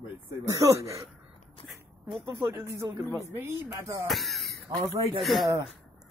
Wait, say that. Say that. What the fuck is he talking about? me, matter. I'm afraid there's uh,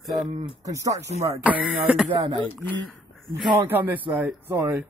some construction work going on over there, mate. You, you can't come this way. Sorry.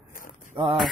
Uh,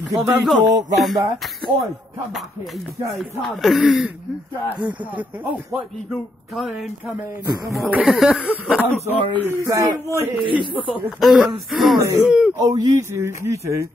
you can Oh, detour round there. Oi, come back here, you dirty cunt. You dirty cunt. Oh, white people, come in, come in. Come on. I'm sorry. That white people. I'm sorry. Oh, you two, you two.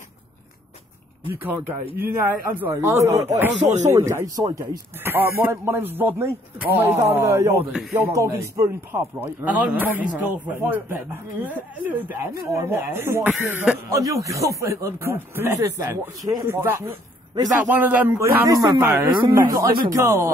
You can't go. You know, I'm sorry. Oh, You no, can't no, sorry, sorry, guys. Sorry, guys. Uh, my name, my name's Rodney. I'm Oh, down at the old, Rodney, the old dog Rodney. and spoon pub, right? And I'm Ronnie's girlfriend, If I- Ben. Hello, Ben. Oh, it, Ben? I'm your girlfriend, I'm called Who's Ben. this then? What's it? What's that- it? Is that one of them camera phones? I'm a Listen, girl,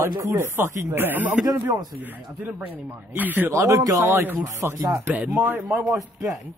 mate, I'm called look, fucking Ben. I'm, I'm gonna be honest with you, mate. I didn't bring any money. You should. I'm a I'm guy called fucking Ben. My my wife Ben.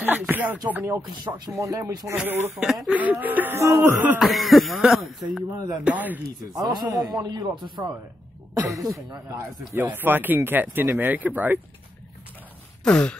She, she had a job in the old construction one day and we just want to have a little look around. right, ah. so you're one of them nine geezers. I also Hey. want one of you lot to throw it. Throw this thing right now. That is You're fair fucking Captain America, bro.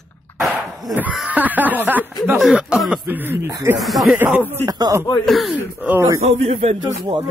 Those things you need to watch. Oh, That's how the Avengers won.